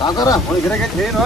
ಸಾವುಕಾರ ಒಂದು ಗಿರಾಕಿ ಏನು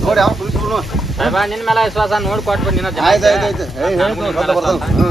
ನೋಡಿ ಯಾವ ಕುಡಿಸ್ಬಿಡು ಸಾಹೇಬ ನಿನ್ ಮೇಲೆ ವಿಶ್ವಾಸ ನೋಡಿ ಕೊಟ್ಬಿಟ್ಟು ನಿನ್ನ ಆಯ್ತು ಆಯ್ತು ಆಯ್ತು. ಏಯ್ ಹೇಳ್ತು ಸ್ವಲ್ಪ ಬರ್ತಾವ ಹ್ಞೂ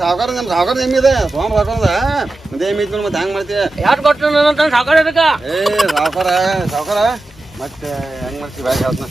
ಸಾವುಕಾರ ನಮ್ಮ ಸಾವುಕಾರ ಎಮ್ಮೆ. ಇದೆ ಸೋಮ ಸಾವುಕಾರದ ಇದೇ ಎಮ್ಮೆ ಐತಿ ಮತ್ತೆ ಹೆಂಗ್ ಮಾಡ್ತೀಯ? ಯಾರು ಕೊಟ್ಟು ನನ್ನ ಇದಕ್ಕ? ಏ ಸಾವುಕಾರ ಸಾವುಕಾರ ಮತ್ತೆ ಹೆಂಗ್ ಮಾಡ್ತೀವಿ ಬ್ಯಾಗ್ ಹೇಳ್ತಾನ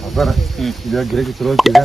ಸಾವುಕಾರ ಇದು ಗಿರಾಕಿ ಚಲೋ ಐತಿ ಈಗ.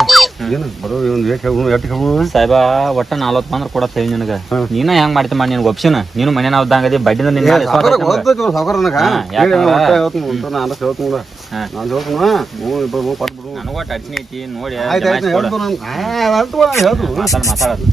ಏನು? ಬರೋ ಒಂದು ಬೇಕು ಸಾಹೇಬ ಒಟ್ಟ ನಲ್ವತ್ತು ಬಂದ್ರೆ ಕೊಡತ್ತೆ ಹೇಳಿ ನಿನಗ. ನೀನ ಹೆಂಗ್ ಮಾಡ್ತಿ ಮಾಡಿ ನಿನ್ಗೆ ಒಪ್ಸಿನ? ನೀನು ಮನೆ ನಾವು ಇದ್ದಂಗದಿ ಬಡ್ಡಿಂದ ನಿನ್ನ. ಸಾವುಕಾರ ನನಗ ನಾನು ಹೇಳ್ತೀನಿ ನೋಡ. ನಾನು ಹೇಳ್ತೀನಿ ಹ್ಞೂ ಇಬ್ಬರು ಹ್ಞೂ ಕೊಟ್ಬಿಡು ನನಗೂ ಒಟ್ಟು ಅಡ್ಚಣೆ ಐತಿ ನೋಡಿ ಆಯ್ತು ಆಯ್ತು ಹೇಳ್ತು ನಾನು. ಆ ಹೇಳ್ತು ಹೇಳ್ತು ಮಾತಾಡ್ ಮಾತಾಡೋದು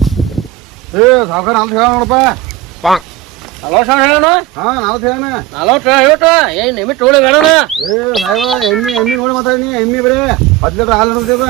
ಏ ಸಾವುಕಾರ ಅಂತ ಹೇಳ ನೋಡಪ್ಪ. ನಲವತ್ತು ಸಾವಿರ ಹೇಳೋಣ ಹಾ ನಾವು ಹೇಳಣ ನಲವತ್ತು ಐವತ್ತು ಏನು ನಿಮಿಟ್ ಟೋಳಿ ಬೇಡಣ ಏ ಸಾಯ್ವ ಎಮ್ಮಿ ಎಮ್ಮಿ ನೋಡಿ ಮಾತಾಡಿ ಎಮ್ಮಿ ಬರೇ. ಹತ್ತು ಲೀಟರ್ ಹಾಲು ನೋಡ್ತದ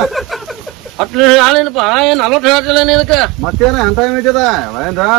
ಹತ್ತು ಲೀಟರ್ ಹಾಲೇನಪ್ಪ ಏನು ನಲವತ್ತು ಹೇಳ್ತಿಲ್ಲ ನೀನಕ್ಕ ಮತ್ತೇನ ಎಂತ ಎಮ್ಮಿ ಐತದ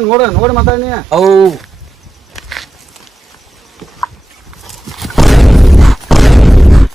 ನೋಡು ನೋಡ ಮಾತಾಡಿ. ಅವು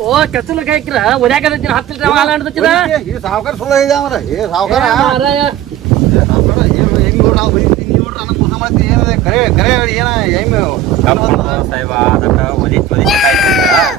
ಓ ಕೆತ್ತಲ ಕಾಯ್ಕಿರ ಒದ್ಯಾಕದೈತಿ ಹತ್ತು ಲೀಟರ್ ಹಾಲು ಅಂಡ್ತಿದ ಈ ಸಾವುಕಾರ ಸುಳ್ಳು ಇದೆ ಅವರ ಏ ಸಾವುಕಾರ? ಏ ಸಾವುಕಾರ ಏನು ಹೆಂಗ್ ನೋಡಿ ನಾವು ನನಗೆ ಏನಿದೆ? ಕರೆ ಕರೆ ಹೇಳಿ ಏನ ಗಪ್ ಸಾಹೇಬ ಅದಕ್ಕೆ ಒದಿತ್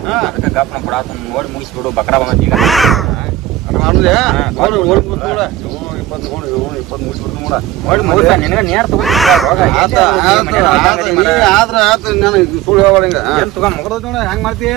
ಹಾ. ಅದಕ್ಕ ಗಪ್ ನಾ ಕೊಡಾತ ನೋಡಿ ಮುಗಿಸ್ಬಿಡು ಬಕ್ರ ಈಗ ಹಾ, ನೋಡಿ ಇಪ್ಪತ್ತು ನೋಡಿ. ಇಪ್ಪತ್ತು ಮುಗಿಸ್ಬಿಡ್ತು ನೋಡ. ನೋಡಿ ಮುಗಿಸ ನಿನಗ ನೇರ್ ಆತ ಆದ್ರ ನನಗೆ ಸುಳ್ಳು ಹಿಂಗ. ಏನ್ ತಗೊಂಡ್ ಮಗ ನೋಡ ಹೆಂಗ್ ಮಾಡ್ತೀಯ?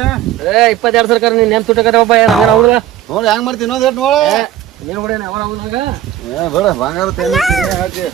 ಏ ಇಪ್ಪತ್ತೆರಡು ಸರ್ಕಾರ ನೀನ್ ನೆನ್ ತುಟ್ಟಕದಪ್ಪ ಒಬ್ಬ ಹಂಗಾರ ಅವ್ಳಗ ನೋಡಿ ಹೆಂಗ್ ಮಾಡ್ತೀನಿ ನೋಡ್. ನೋಡ ನೀನ್ ಕೂಡ ಅವರ ಅವನಾಗ ಏ ಬೇಡ ಬಂಗಾರ ಹೇಳ್ತಿ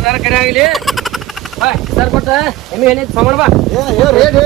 ಹಾಗೆ ಕರೆ ಆಗಲಿ ಸರ್ ಕೊಟ್ಟ ಎಮ್ಮೆ ಏನೈತಿ ತಗೊಂಡ್ ಬಾ ರೇಟ್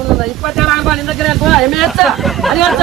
ಬಂದ ಇಪ್ಪತ್ತೆರಡು ಆಗ್ಬಾ ನಿಂದ ಕರೆ ಹಾಕುವ ಎಮ್ಮೆ ಹಚ್ಚ ಅಲ್ಲಿ ಹಚ್ಚ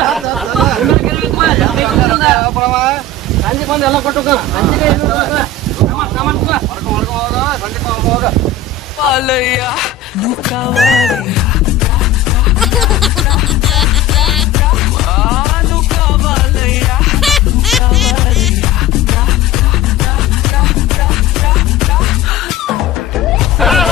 ಸಂಜೆ ಬಂದು ಎಲ್ಲ ಕೊಟ್ಟು ಹೋಗ ಸಂಜೆಗೆ ಇದು ಹೋಗ. ಸಾಮಾನ್ ಸಾಮಾನ್ ತಗೋ.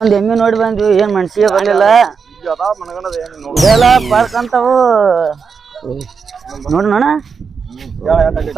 ಒಂದ್ ಎಮ್ಮೆ ನೋಡಿ ಬಂದ್ವಿ ಏನ್ ಮನ್ಸಿಗೆ ಬರ್ಲಿಲ್ಲ ಇದೆಲ್ಲ ಪಾರ್ಕ್ ಅಂತಾವು. ನೋಡ್ ನೋಣ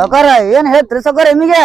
ಸೌಕಾರ ಏನ್ ಹೇಳ್ತ್ರಿ ಸೌಕಾರ ಎಮ್ಮಿಗೆ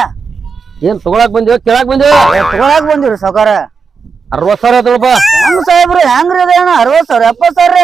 ಏನ್ ತಗೊಳಕ್ ಬಂದಿವ ಕೇಳಕ್ ಬಂದಿವ ತಗೊಳಕ್ ಬಂದಿವ್ರಿ ಸೌಕಾರ. ಅರವತ್ ಸಾವಿರ ತಗೊಳಪ್ಪ ಹೆಂಗ್ ಸಾಹೇಬ್ರಿ ಹೆಂಗ್ರಿ ಅದೇನ ಅರವತ್ ಸಾವಿರ ಎಪ್ಪತ್ ಸಾವಿರ?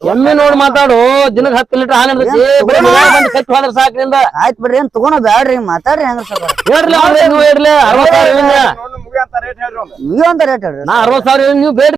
ಎಮ್ಮೆ ನೋಡಿ ಮಾತಾಡು ದಿನಕ್ಕೆ ಹತ್ತು ಲೀಟರ್ ಹಾಲು ಇರ್ತೈತಿ ಬರೀ ಮನ್ಯಾಗ ಬಂದು ಕಟ್ಟಿ ಹೋದ್ರೆ ಸಾಕು ನಿಂದ ಆಯ್ತ್ ಬಿಡ್ರಿ ಏನ್ ತಗೊಂಡ್ ಬ್ಯಾಡ್ರಿ ಮಾತಾಡ್ರಿ ಹೆಂಗ್ರಿ ಸೌಕಾರ. ಹೇಳ್ರಿ ಅವ್ರೆ ನೀವು ಹೇಳ್ರಿ ಅರವತ್ ಸಾವಿರ ಹೇಳಿದ್ನ. ಈಗ ಒಂದ್ ರೇಟ್ ಹೇಳ್ರಿ ನಾ ಅರವತ್ ಸಾವಿರ ನೀವು ಬೇಡ